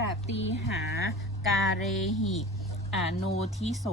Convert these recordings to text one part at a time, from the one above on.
กะติหาการเรหิอโนทิโส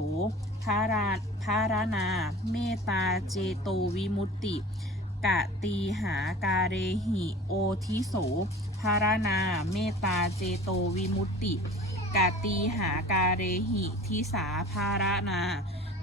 ภาราภารนา เมตตาเจโตวิมุตติ กะติหาการเรหิโอทิโสภารนา เมตตาเจโตวิมุตติ กะติหาการเรหิทิสาภารนา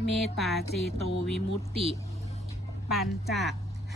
เมตตาเจโตวิมุตติ ปัญจ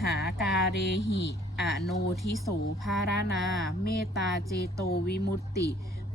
หาการเรหิอโนทิโสภารนา เมตตาเจโตวิมุตติ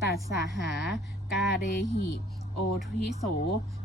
ตัสสหาการเรหิ โอทิโส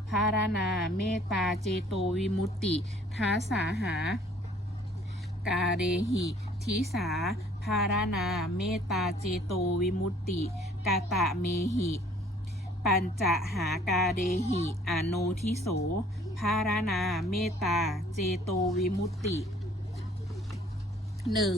ภารนาเมตตาเจโตวิมุตติทัสสาหากาเรหิทิสาภารนาเมตตาเจโตวิมุตติกาตะเมหิ ปัญจหาการเรหิอโนทิโสภารนาเมตตาเจโตวิมุตติหนึ่ง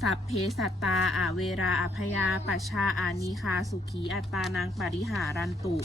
สัพเพสัตตาอาเวราอภยาปัชชาอานิคาสุขีอัตตานังปริหารันตุ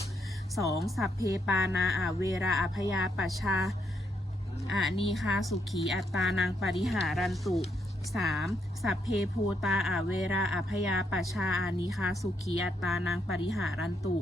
สองสัพเพปานาอาเวราอภยาปัชชาอานีคาสุขีอัตตานางปริหารันตุ 3. สัพเพภูตาอาเวราอภยาปชาอานิคาสุขีอัตตานางปริหารันตุ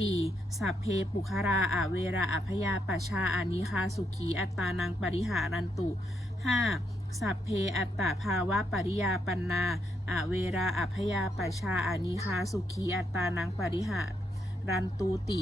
4. สัพเพปุคาราอาเวราอภยาปชาอานิคาสุขีอัตตานางปริหารันตุ 5. สัพเพอัตตาภาวะปริยาปันนาอเวราอภยาปชาอานิคาสุขีอัตตานางปริหารันตุติ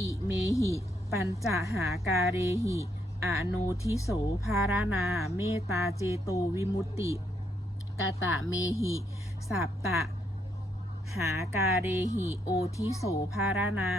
อิเมหิ ปัญจหาการเรหิอโนทิโสภารนา เมตาเจโตวิมุตติกาตะเมหิสัปตะหาการเรหิโอทิโสภารนา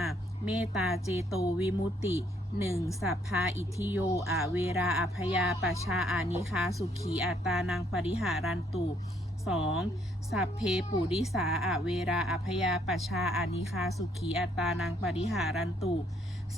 เมตาเจโตวิมุตติ หนึ่งสัพพาอิทิโยอาเวราอภยาปชาอานิคาสุขีอัตานังปริหารันตุ 2. สัพเพปุริสาอาเวราอภยาปชาอานิคาสุขีอัตานังปริหารันตุ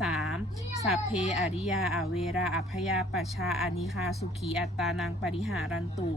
3. สัพเพอริยาอาเวราอภยาปชาอานิคาสุขีอัตานังปริหารันตุ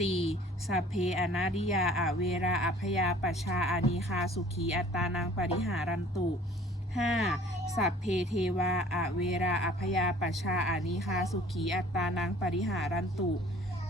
4. สัพเพอนาริยาอาเวราอภยาปชาอานิคาสุขีอัตตานังปริหารันตุ 5. สัพเพเทวาอเวราอภยาปชาอานิคาสุขีอัตตานังปริหารันตุ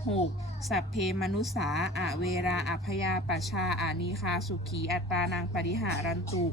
6. สัพเพมนุสาอเวราอภยาปชาอานิคาสุขีอัตตานังปริหารันตุ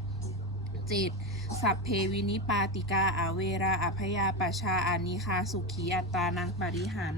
7. สัพเพวินิปาติกาอาเวราอภยาปชาอานิคาสุขีอัตตานังปริหัน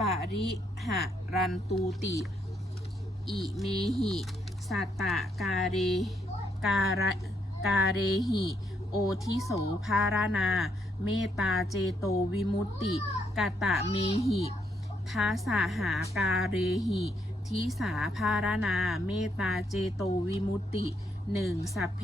ปริหารันตูติ อิเมหิ สัตตะกาเรการะ กาเรหิ โอทิโสภารนา เมตตาเจโตวิมุตติกะตะเมหิทัสหาการเรหิทิสาภารนา เมตตาเจโตวิมุตติหนึ่งสัพเพ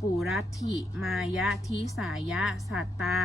ปุรัติมายะทิสายะ สัตตา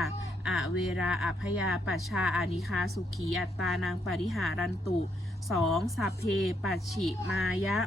อะเวราอภยาปชาอานิคาสุขีอัตตานางปริหารันตุ 2. สัพเพปัชิมายะ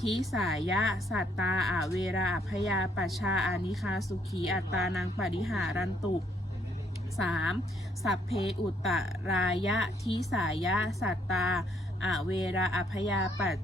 ทิสายะ สัตตาอาเวราอภยาปชาอานิคาสุขี อัตตานางปริหารันตุ 3. สัพเพอุตตรายะทิสายะ สัตตาอาเวราอภยาปัจ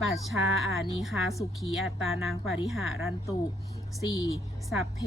ปัชาอานิคาสุขีอัตตานางปริหารันตุ 4. สัพเพ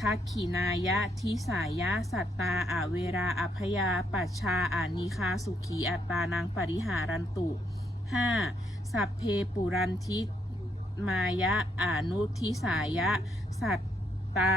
ทักขินายะทิสายะ สัตตาอาเวราอภยาปัชชาอานิคาสุขีอัตตานางปริหารันตุ 5. สัพเพปุรันทิมายะอนุทิสายะ สัตตา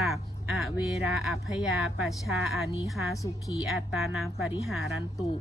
อเวราอภยาปชาอานิคาสุขีอัตตานางปริหารันตุ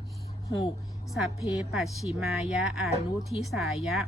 6. สัพเพปัชิมายะอนุทิสายะ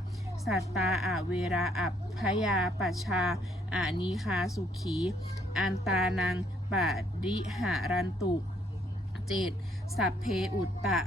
สัตตาอเวราอัพยาปชชาอานิคาสุขี อันตานังปริหารันตุ 7. สัพเพอุตตะ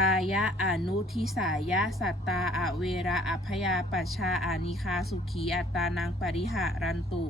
รายะอนุทิสายะสัตตาอเวราอภยาปัชชาอานิคาสุขีอัตตานังปริหารันตุ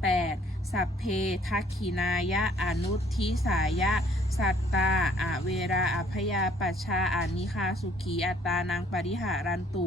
8. สัพเพทักขินายะอนุทิสายะ สัตตาอเวราอภยาปัชชาอานิคาสุขีอัตตานังปริหารันตุ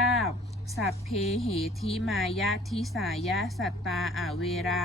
9. สัพเพเหทิมายะทิสายะสัตตาอเวรา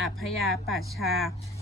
อภยาปัชชา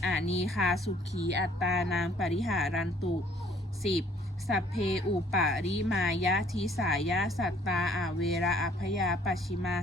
อานิคาสุขีอัตตานางปริหารันตุ 10. สัพเพอุปาริมายะทิสายะสัตตาอาเวราอภยาปัชชิมา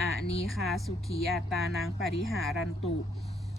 อานิคาสุขีอัตานางปริหารันตุ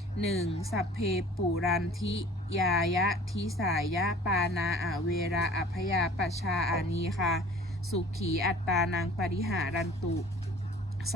1. สัพเพปุรันทิยายะทิสายะปานาอาเวราอภยาปชาอานีคาสุขีอัตานางปริหารันตุ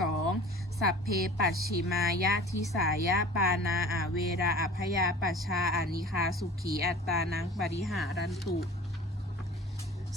2. สัพเพปัชชิมายะทิสายะปานาอาเวราอภยาปชาอานิคาสุขีอัตตานังปริหารันตุ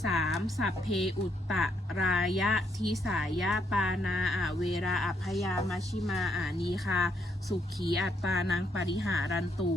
3. สัพเพอุตตรายะทิสายะปานาอาเวราอภยามัชชิมาอานีคา สุขีอัตตานังปริหารันตุ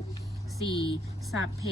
4. สัพเพ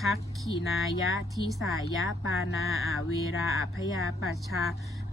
ทักขินายะทิสายะปานาอาเวราอภยาปัชชา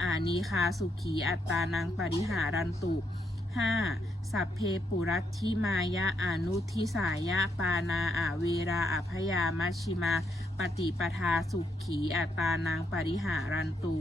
อานีคา สุขีอัตตานังปริหารันตุ 5. สัพเพปุรัตทิมายะอนุทิสายะปานาอาเวราอภยามัชิมา ปฏิปทาสุขีอัตานังปริหารันตุ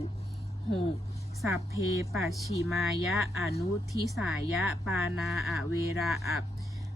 6. สัพเพปัชิมายะอนุทิสายะปานาอาเวราอั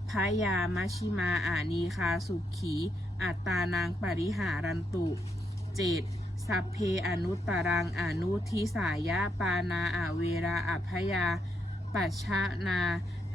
พยามัชิมาอานีคาสุขี อัตตานังปริหารันตุ 7. สัพเพอนุตตรังอนุทิสายะปานาอาเวราอัพยา ปัชนา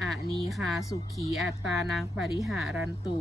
อานีคาสุขีอัตตานังปริหารันตุ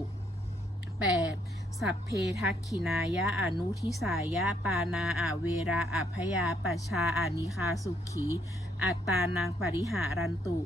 8. สัพเพทักขินายะอนุทิสายะปานาอาเวราอัพยาปัชชาอานิคาสุขี อัตตานังปริหารันตุ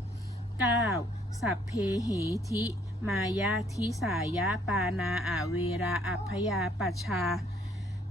9. สัพเพเหทิมายะทิสายะปานาอาเวราอัพยาปัชชา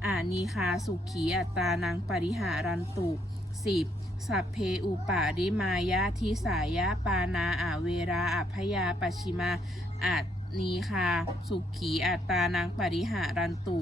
อานิคาสุขีอัตตานังปริหารันตุ 10. สัพเพอุปาริมายะทิสายะปานาอาเวราอัพยาปชิมาอานีคา สุขีอัตตานังปริหารันตุ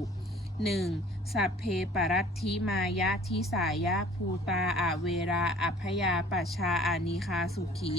1. สัพเพปรัตทิมายะทิสายะภูตาอาเวราอัพยาปชาอานิคาสุขี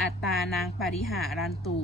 อัตตานังปริหารันตุ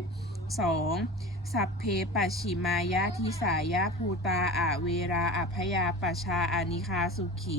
2. สัพเพปัชิมายะทิสายะภูตาอาเวราอัพยาปชาอานิคาสุขี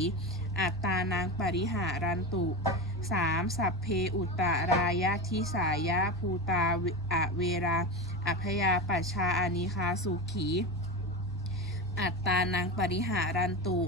อัตตานังปริหารันตุ 3. สัพเพอุตตรายะทิสายะภูตาอาเวราอัพยาปชาอานิคาสุขีอัตตานังปริหารันตุ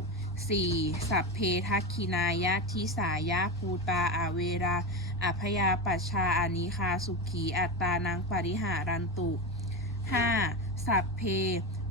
4. สัพเพทักขินายะทิสายะภูตาอาเวราอัพยาปัชชาอานิคาสุขี อัตตานังปริหารันตุ 5. สัพเพ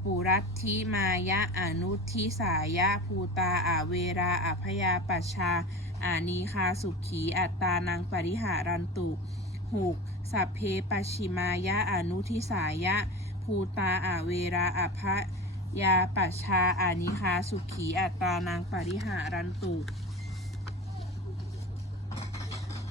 ปุรัตทิมายะอนุทิสายะภูตาอาเวราอัพยาปัชชาอานิคาสุขีอัตตานังปริหารันตุ 6. สัพเพปชิมายะอนุทิสายะภูตาอาเวราอัพยาปัชชาอานิคาสุขีอัตตานังปริหารันตุ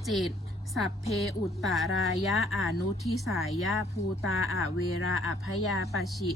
7. สัพเพอุตตรายะอนุทิสายะภูตาอาเวราอัพยาปชิ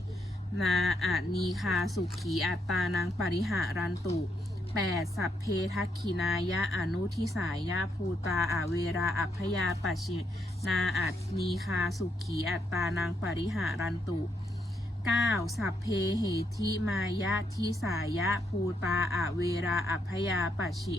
นาอานีคาสุขีอัตตานังปริหารันตุ 8. สัพเพทักขินายะอนุทิสายะภูตาอาเวราอัพยาปชินาอานีคาสุขีอัตตานังปริหารันตุ 9. สัพเพเหทิมายะทิสายะภูตาอาเวราอัพยาปชิ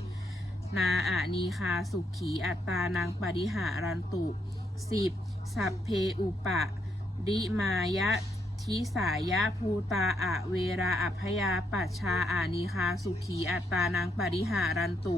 นาอานีคาสุขีอัตตานังปริหารันตุ 10. สัพเพอุปะริมายะทิสายะภูตาอะเวราอัพยาปัชชาอานิคาสุขีอัตตานังปริหารันตุ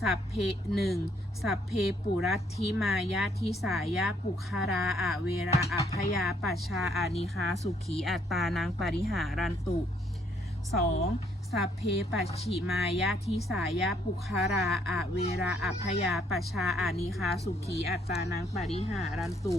สัพเพหนึ่งสัพเพปุรัตทิมายะทิสายะปุคาราอะเวราอัพยาปัชชาอานิคาสุขีอัตตานังปริหารันตุ 2. สัพเพปัชชิมายะทิสายะปุคาราอะเวราอัพยาปชาอานิคาสุขีอัตตานังปริหารันตุ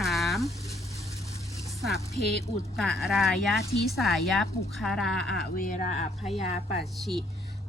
3. สัพเพอุตตรายะทิสายะปุคาราอะเวราอัพยาปัชชิ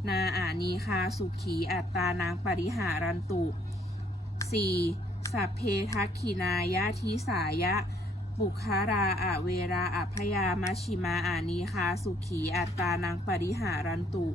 นาอานิคาสุขีอัตตานังปริหารันตุ 4. สัพเพทักขินายะทิสายะ ปุคาราอะเวราอัพยามัชิมาอานิคาสุขีอัตตานังปริหารันตุ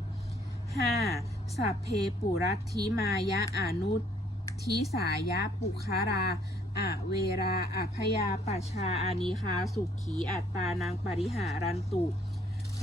5. สัพเพปุรัตทิมายะอนุทิสายะปุคาราอะเวราอัพยาปัชาอานิคาสุขีอัตตานังปริหารันตุ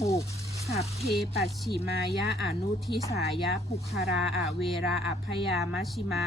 6. สัพเพปัชิมายะอนุทิสายะปุคาราอะเวราอัพยามัชชิมา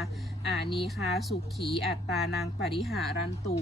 อานิคาสุขีอัตตานังปริหารันตุ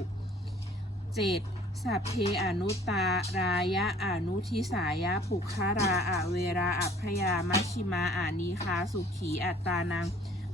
7. สัพเพอนุตารายะอนุทิสายะปุคาราอะเวราอัพยามัชชิมาอานิคาสุขีอัตานัง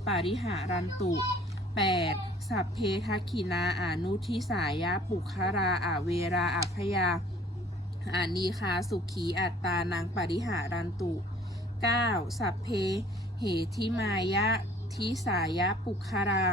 ปริหารันตุ 8. สัพเพทักขินาอานุทิสายะปุคาราอะเวราอัพยาอานิคาสุขีอัตานังปริหารันตุ 9. สัพเพ เหทิมายะททิสายะปุคารา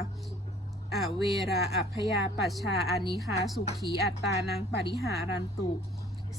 อเวราอัพยาปัชชาอานิคาสุขีอัตตานังปริหารันตุ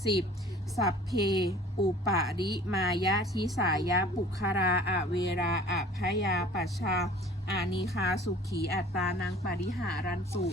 สิบสัพเพอุปาริมายะทิสายะปุคาราอเวราอัพยาปัชชาอานิคาสุขีอัตตานังปริหารันตุ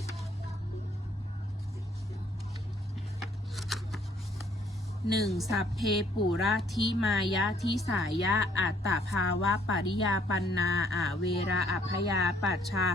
หนึ่งสัพเพปุระทิมายะทิสายะ อัตตภาวะปริยาปันนาอาเวราอัพยาปัชชา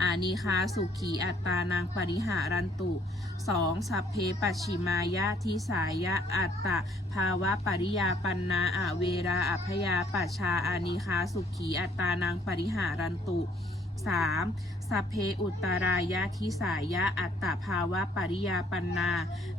อานิคาสุขีอัตตานังปริหารันตุสองสัพเพปัชชิมายะทิสายะ อัตตภาวะปริยาปันนาอาเวราอัพยาปัชชาอานิคาสุขีอัตตานังปริหารันตุ 3. สัพเพอุตตรายะทิสายะอัตตภาวะปริยาปันนา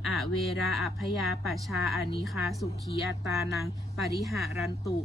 อะเวราอัพยาปชาอนิคาสุขีอัตานัง ปริหารันตุ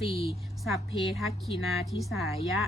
4. สัพเพทักขินาทิสายะ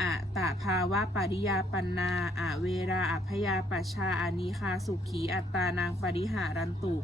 อะตะภาวะปริยาปันนาอะเวราอัพยาปชาอนิคาสุขีอัตตานังปริหารันตุ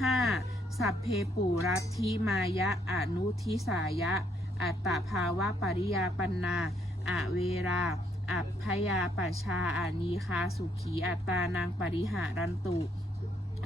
5. สัพเพปูรัตทิมายะอนุทิสายะอัตตภาวะปริยาปันนา อเวราอัพยาปชาอานีคาสุขีอัตานังปริหารันตุ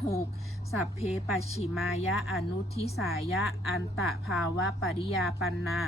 6. สัพเพปัชิมายะอนุทิสายะอันตะภาวะปริยาปันนา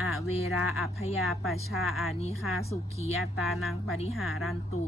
อะเวราอัพยาปชาอานิคาสุขีอัตานังปริหารันตุ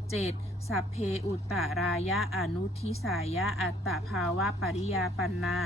7. สัพเพอุตตรายะอนุทิสายะอัตตภาวะปริยาปันนา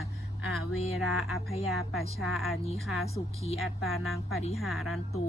อเวราอพยาปชาอานิคาสุขีอัตตานังปริหารันตุ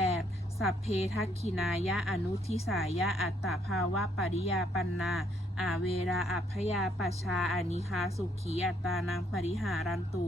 8. สัพเพทักขินายะอนุทิสายะอัตตาภาวะปริยาปันนาอาเวราอัพยาปชาอานิคาสุขีอัตตานังปริหารันตุ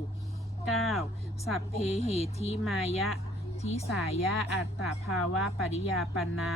9. สัพเพเหทิมายะทิสายะอัตตาภาวะปริยาปันนา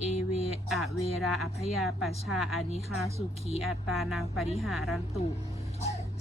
เอเวอเวราอัพยาปชาอานิคาสุขีอัตตานังปริหารันตุ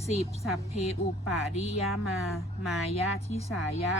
สิบสัพเพอุปาริยามามายาทิสายะ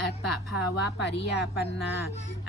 อัตตภาวะปริยาปันนา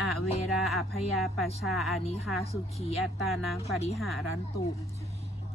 อะเวราอัพยาปชาอานิคาสุขีอัตตานังปริหารันตุ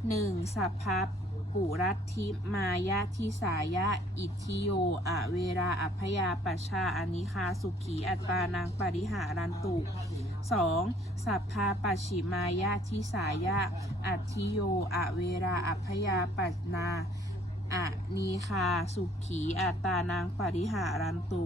หนึ่งสัพพะ ปุรัตทิมายะทิสายะ อิทิโยอะเวราอัพยาปชาอานิคาสุขีอัตานังปริหารันตุสองสัพพาปัชิมายะทิสายะ อัทิโยอะเวราอัพยาปัชนาอะนีคาสุขีอัตานังปริหารันตุ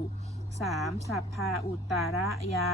สามสัพพาอุตตระยา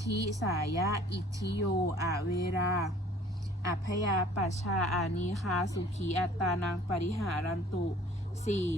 ทิสายะ อิทิโยอาเวรา อัพยาปัชชาอานิคาสุขีอัตตานังปริหารันตุสี่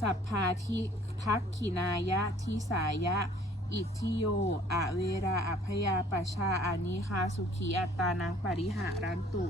สัพพาทิทักขินายะทิสายะ อิทิโยอาเวราอัพยาปัชชาอานิคาสุขีอัตตานังปริหารันตุ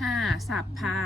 ห้าสัพพา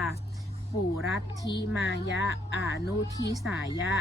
ปุรัตทิมายะอนุทิสายะ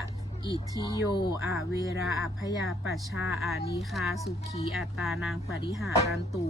อิทิโยอาเวราอัพยาปชาอานิคาสุขีอัตานังปริหารันตุ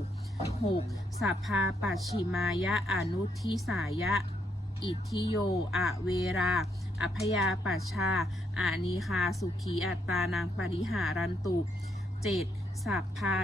6. สัพพาปัชิมายะอนุทิสายะ อิทิโยอะเวราอัพยาปชาอานิคาสุขีอัตานังปริหารันตุ 7. สัพพา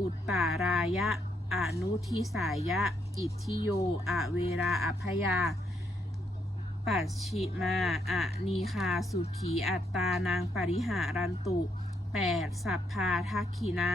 อุตตารายะอนุทิสายะ อิทิโยอะเวราอัพยา ปัชชิมาอะนีคาสุขีอัตตานางปริหารันตุ 8. สัพพาทักขินา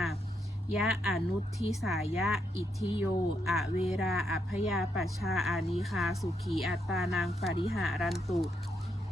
ยะอนุทิสายะอิทิโยอะเวราอัพยาปัชชาอานิคาสุขีอัตตานางปริหารันตุ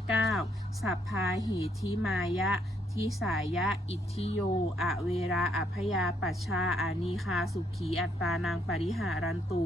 9. สัพพาเหทิมายะทิสายะอิทิโยอะเวราอัพยาปัชชาอานิคาสุขีอัตตานางปริหารันตุ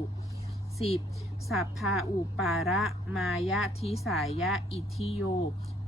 10. สัพพาอุปาระมายะทิสายะอิทิโย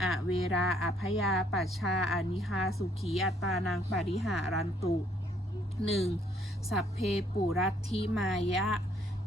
อเวราอัพยาปัชชาอนิคาสุขีอัตานางปริหารันตุ 1. สัพเพปุรัตทิมายะ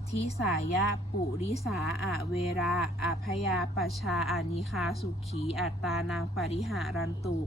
ทิสายะปุริสาอะเวราอัพยาปชาอานิคาสุขีอัตานางปริหารันตุ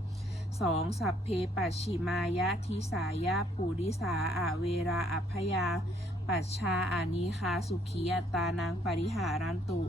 2. สัพเพปัชิมายะทิสายะปุริสาอะเวราอัพยา ปัชชาอานิคาสุขีอัตานางปริหารันตุ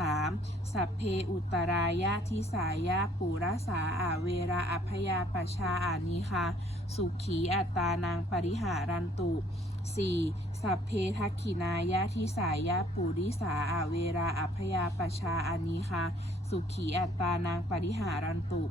3. สัพเพอุตรายะทิสายะปุรสาอาเวราอัพยาปชาอานิคาสุขีอัตานางปริหารันตุ 4. สัพเพทักขินายะทิสายะปุริสาอาเวราอัพยาปชาอานิคาสุขีอัตตานางปริหารันตุ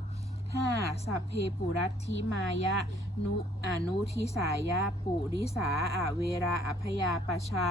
5. สัพเพปุรัตทิมายะ นุอนุทิสายะ ปุริสาอาเวราอภยาปชา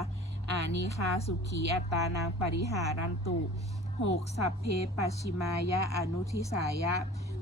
อานิคาสุขีอัตตานางปริหารันตุ 6. สัพเพปัชิมายะ อนุทิสายะ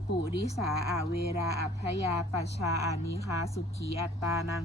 ปุริสาอาเวราอภยาปชาอานิคาสุขีอัตตานาง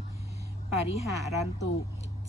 ปริหารันตุ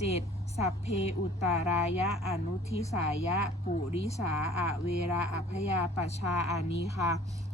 7. สัพเพอุตารายะอนุทิสายะ ปุริสาอาเวราอภยาปชาอานิคา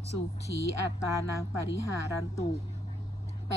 สุขีอัตตานางปริหารันตุ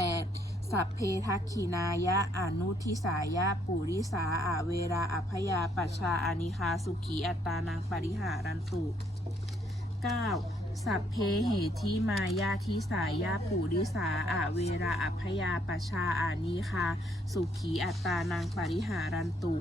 8. สัพเพทักขินายะอนุทิสายะ ปุริสาอาเวราอภยาปชาอานิคาสุขีอัตตานางปริหารันตุ 9. สัพเพเหทิมายาทิสายาปูริสาอาเวราอภยาปชาอานิคา สุขีอัตตานางปริหารันตุ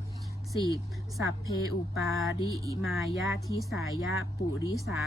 สิบสัพเพอุปาริมายาทิสายาปุริสา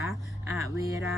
อาเวรา